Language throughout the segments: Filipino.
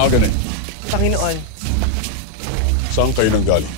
Agane, Panginoon, saan kayo nanggaling?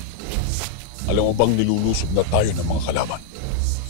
Alam mo bang nilulusob na tayo ng mga kalaban?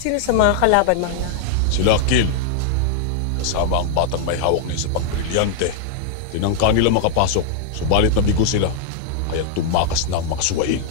sino sa mga kalaban, Mangnakay? Sila Akil. Kasama ang batang may hawak na isa pang brilyante. Tinangka nila makapasok, subalit nabigo sila. Kaya tumakas na ang mga suwail.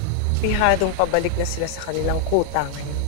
Pihadong pabalik na sila sa kanilang kuta ngayon.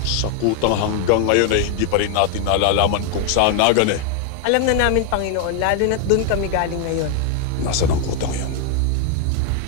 Sa kutang hanggang ngayon ay hindi pa rin natin nalalaman kung saan nagane. Alam na namin, Panginoon, lalo na't doon kami galing ngayon. Nasaan ang kutang ngayon?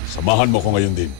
Samahan mo ko ngayon din.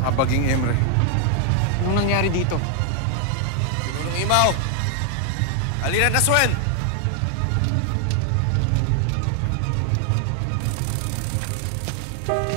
Habaging Emre. Anong nangyari dito? Pinunong Imaw! Aliran na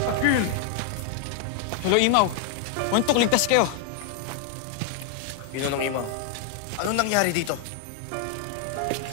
Akil! Tulo Imaw, Wantok, ligtas kayo. Pinunong Imaw. Anong nangyari dito?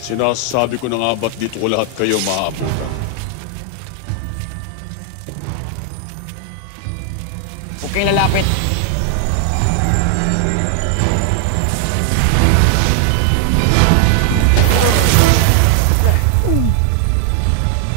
Sinasabi ko na nga ba't dito ko lahat kayo maaabutan? Huwag kayong lalapit.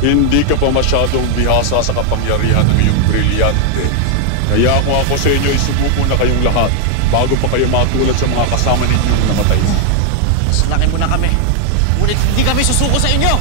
Hindi ka pa masyadong bihasa sa kapangyarihan ng iyong brilyante. Kaya kung ako sa inyo, isubuko na kayong lahat bago pa kayo matulad sa mga kasama ninyong namatay. Salakin mo na kami. Ngunit hindi kami susuko sa inyo!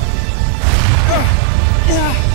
Krishna!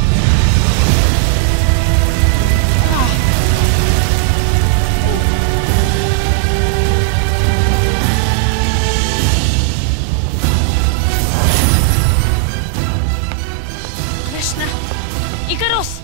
Ikaros!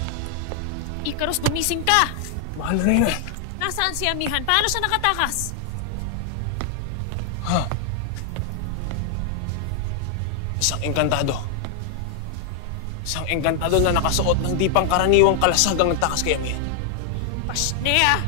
Ikaros, gumising ka! Mahal na Reyna. Nasaan si Amihan? Paano siya nakatakas? Isang engkantado. Isang engkantado na nakasuot ng di pangkaraniwang kalasag ang nagtakas kay Amihan. Pashnea!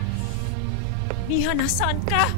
Mihan, nasaan ka?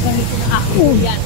Biyasa naman ako ganito aking yan.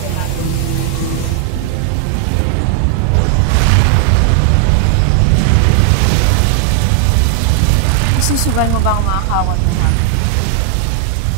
Isusugal mo ba ang mga kawat mo namin?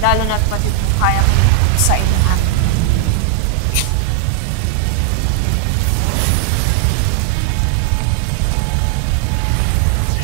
Lalo na't pati kung kaya ko sa inyong amin.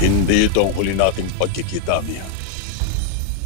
Hindi ito ang huli nating pagkikita, Mia.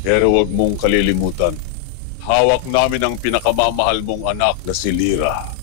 Pero huwag mong kalilimutan, hawak namin ang pinakamamahal mong anak na si Lira.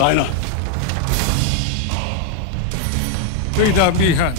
Tayo na. Kay damihan.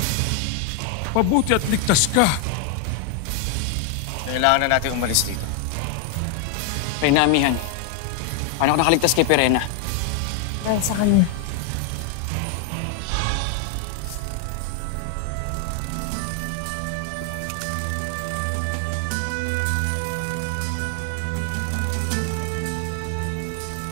Mabuti at ligtas ka. Kailangan na natin umalis dito. Reyna Amihan, paano ako nakaligtas kay Perena? Dahil sa kanya.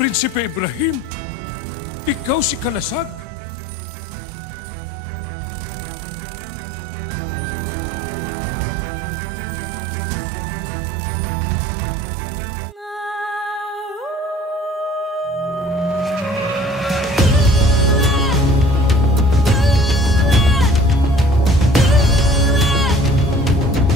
Prinsipe Ibrahim, ikaw si Kalasag.